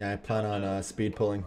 Yeah, I plan on uh, speed pulling.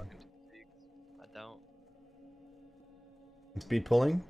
I don't. Speed pulling?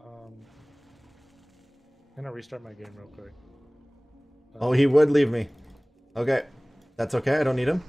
Um, I'm gonna restart my game real quick. Oh, he would leave me. Okay. That's okay. I don't need him.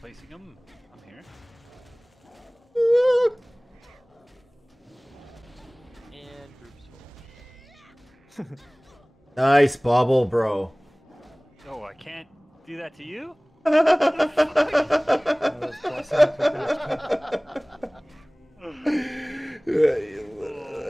Placing him. I'm here. And groups full. Nice bubble, bro. Oh, I can't do that to you?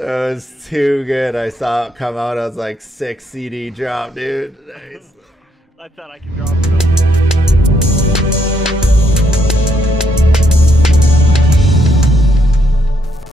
That was was too good. I saw it come out. I was like six CD drop, dude. Nice. I thought I could drop it.